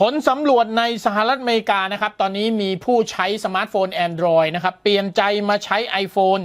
ผลสำรวจในสหรัฐอเมริกานะครับ ตอนนี้มีผู้ใช้สมาร์ทโฟน Android นะครับ เปลี่ยนใจมาใช้ iPhone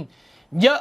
เยอะ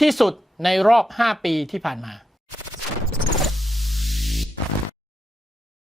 ที่สุดในรอบ 5 ปีที่ผ่านมา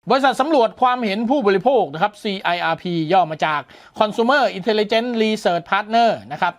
บริษัทสำรวจความเห็นผู้บริโภคนะครับ CIRP ย่อมาจาก Consumer Intelligence Research Partner นะครับ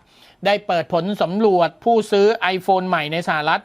ได้เปิดผลสำรวจผู้ซื้อ iPhone ใหม่ในสหรัฐ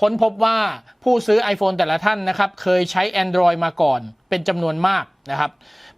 ค้นพบว่าผู้ซื้อ iPhone แต่ละท่านนะครับ เคยใช้ Android มาก่อนเป็นจำนวนมากนะครับ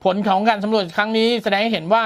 ผลของการสำรวจครั้งนี้แสดงให้เห็นว่า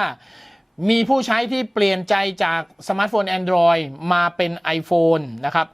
มีผู้ใช้ที่เปลี่ยนใจจากสมาร์ทโฟน Android มาเป็น iPhone นะครับ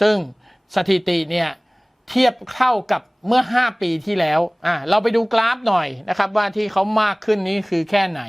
ซึ่งสถิติเนี่ยเทียบเท่ากับเมื่อ 5 ปีที่แล้วอะเราไปดูกราฟหน่อยนะครับว่าที่เขามากขึ้นนี้คือแค่ไหน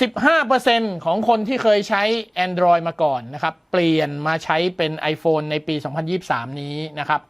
15%ของคนที่เคยใช้ Android มาก่อนนะครับเปลี่ยนมาใช้เป็น iPhone ในปี 2023 นี้นะครับ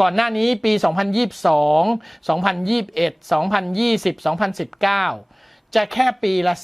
ก่อนหน้านี้ปี 2022 2021 2020 2019 จะแค่ปีละ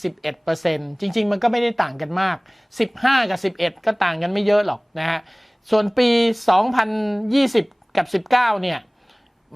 11%จริง ๆ มันก็ไม่ได้ต่างกันมาก 15 กับ 11 ก็ต่างกันไม่เยอะหรอกนะฮะส่วนปี 2020 กับ 19 เนี่ย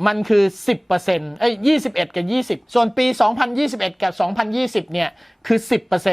มันคือ 10%เอ้ย21 กับ 20 ส่วนปี 2021 กับ 2020 เนี่ยคือ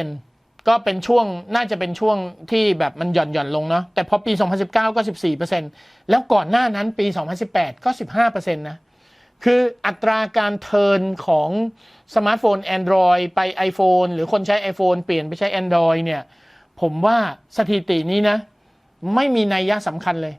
10%ก็เป็นช่วงน่าจะเป็นช่วงที่แบบมันหย่อนหย่อนลงเนาะแต่พอปี 2019 ก็ 14%แล้วก่อนหน้านั้นปี 2018 ก็ 15%นะคืออัตราการเทิร์นของสมาร์ทโฟน Android ไป iPhone หรือคนใช้ iPhone เปลี่ยนไปใช้ Android เนี่ยผมว่าสถิตินี้นะ ไม่มีนัยยะสำคัญเลย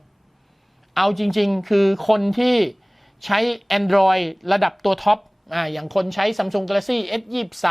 เอาจริง ๆ คือคนที่ ใช้ Android ระดับตัวท็อปอ่าอย่างคนใช้ Samsung Galaxy S23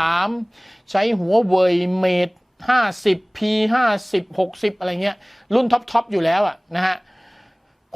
ใช้หัวเว่ย Mate 50 P 50 60 อะไรเงี้ย รุ่นท็อปทอปอยู่แล้วอะนะฮะ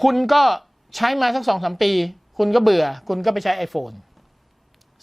คุณก็ใช้มาสักสองสามปี คุณก็เบื่อ คุณก็ไปใช้ iPhone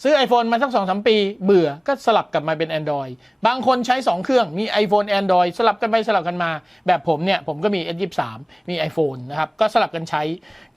ซื้อ iPhone มาสักสองสามปี เบื่อก็สลับกลับมาเป็น Android บางคนใช้ 2 เครื่องมี iPhone Android สลับกันไปสลับกันมา แบบผมเนี่ย ผมก็มี S23 มี iPhone นะครับ ก็สลับกันใช้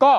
ก็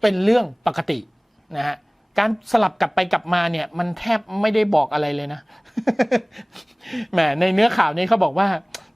เป็นเรื่องปกตินะฮะการสลับกลับไปกลับมาเนี่ย มันแทบไม่ได้บอกอะไรเลยนะแหมในเนื้อข่าวนี้เขาบอกว่า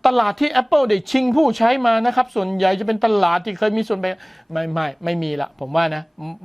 ตลาดที่ Apple ได้ชิงผู้ใช้มานะครับ ส่วนใหญ่จะเป็นตลาดที่เคยมีส่วนไปไม่ไม่ไม่มีละผมว่านะ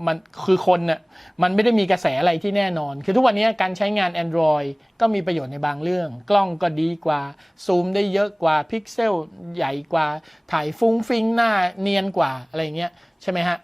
มันคือคนน่ะมันไม่ได้มีกระแสอะไรที่แน่นอน คือทุกวันนี้การใช้งาน Android ก็มีประโยชน์ในบางเรื่อง กล้องก็ดีกว่า ซูมได้เยอะกว่าพิกเซลใหญ่กว่า ถ่ายฟุ้งฟิ้งหน้าเนียนกว่าอะไรเงี้ยใช่ไหมฮะ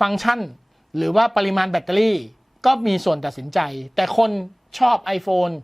ฟังก์ชัน หรือว่าปริมาณแบตเตอรี่ ก็มีส่วนตัดสินใจ แต่คนชอบ iPhone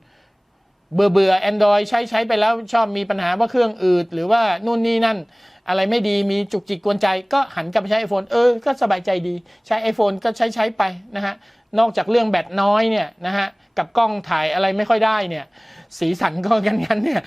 เบื่อเบื่อ Android ใช้ใช้ไปแล้วชอบมีปัญหาว่าเครื่องอืดหรือว่านู่นนี่นั่น อะไรไม่ดีมีจุกจิกกวนใจ ก็หันกลับไปใช้ iPhone เออ ก็สบายใจดี ใช้ iPhone ก็ใช้ใช้ไปนะฮะ นอกจากเรื่องแบตน้อยเนี่ยนะฮะ กับกล้องถ่ายอะไรไม่ค่อยได้เนี่ย สีสันก็กันกันเนี่ย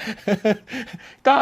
ก็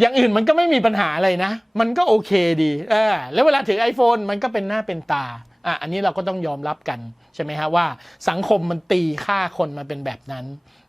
อย่างอื่นมันก็ไม่มีปัญหาอะไรนะ มันก็โอเคดีเออแล้วเวลาถือ iPhone มันก็เป็นหน้าเป็นตาอะอันนี้เราก็ต้องยอมรับกันใช่ไหมฮะว่าสังคมมันตีค่าคนมาเป็นแบบนั้น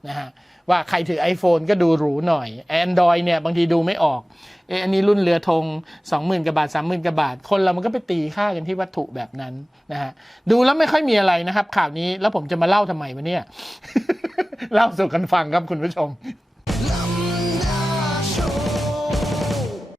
นะฮะว่าใครถือ iPhone ก็ดูหรูหน่อย Android เนี่ยบางทีดูไม่ออกเอออันนี้รุ่นเรือธง20,000กว่าบาท 30,000กว่าบาท คนเรามันก็ไปตีค่ากันที่วัตถุแบบนั้นนะฮะดูแล้วไม่ค่อยมีอะไรนะครับ ข่าวนี้แล้วผมจะมาเล่าทำไมวะเนี่ย เล่าสู่กันฟังครับคุณผู้ชม